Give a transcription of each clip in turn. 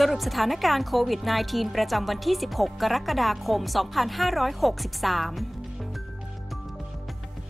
สรุปสถานการณ์โควิด -19 ประจำวันที่ 16 กรกฎาคม 2563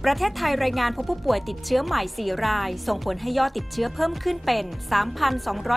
ประเทศไทยรายงานพบผู้ป่วยติดเชื้อใหม่ 4 ราย ส่งผลให้ยอดติดเชื้อเพิ่มขึ้นเป็น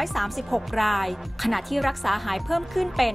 3,236 ราย ขณะที่รักษาหายเพิ่มขึ้นเป็น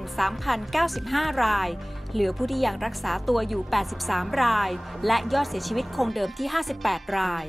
3,095 ราย เหลือผู้ที่ยังรักษาตัวอยู่ 83 ราย และยอดเสียชีวิตคงเดิมที่ 58 ราย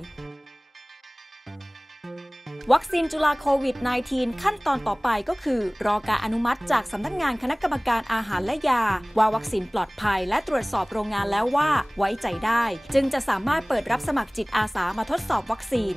วัคซีนจุลาโควิด -19 ขั้นตอนต่อไปก็คือ รอการอนุมัติจากสำนักงานคณะกรรมการอาหารและยา ว่าวัคซีนปลอดภัยและตรวจสอบโรงงานแล้วว่าไว้ใจได้ จึงจะสามารถเปิดรับสมัครจิตอาสามาทดสอบวัคซีน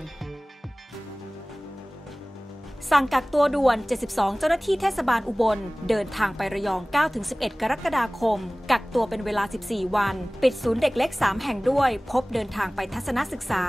สั่งกักตัวด่วน 72 เจ้าหน้าที่เทศบาลอุบล เดินทางไประยอง 9-11 กรกฎาคม กักตัวเป็นเวลา 14 วัน ปิดศูนย์เด็กเล็ก 3 แห่งด้วย พบเดินทางไปทัศนศึกษา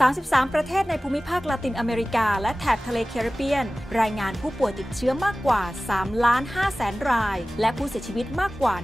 33 ประเทศในภูมิภาคลาตินอเมริกา และแถบทะเลแคริบเบียน รายงานผู้ป่วยติดเชื้อมากกว่า 3 ล้าน5แสนราย และผู้เสียชีวิตมากกว่า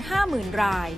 150,000 ราย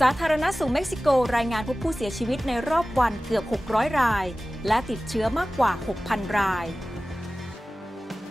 สาธารณสุขเม็กซิโกรายงานพบผู้เสียชีวิตในรอบวันเกือบ 600 ราย และติดเชื้อมากกว่า 6,000 ราย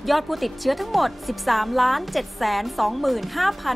ยอดผู้ติดเชื้อทั้งหมด 13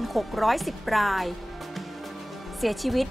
725,610 ราย เสียชีวิต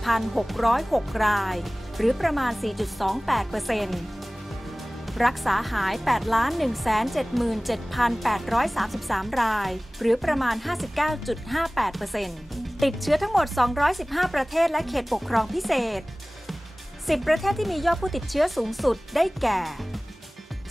587,606 ราย หรือประมาณ 4.28%รักษาหาย 8,177,833 ราย หรือประมาณ 59.58%ติดเชื้อทั้งหมด 215 ประเทศและเขตปกครองพิเศษ 10 ประเทศที่มียอดผู้ติดเชื้อสูงสุดได้แก่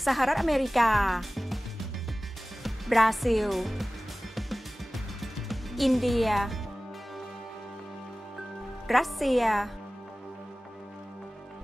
สหรัฐอเมริกา บราซิล อินเดีย รัสเซีย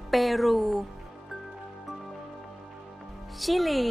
เปรู ชิลี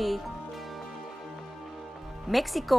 เม็กซิโก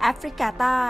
แอฟริกาใต้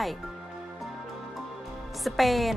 สเปน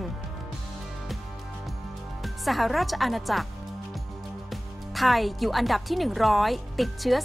สหราชอาณาจักร ไทยอยู่อันดับที่ 100 ติดเชื้อ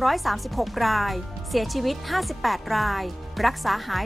3,236 ราย เสียชีวิต 58 ราย รักษาหาย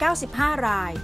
3,095 ราย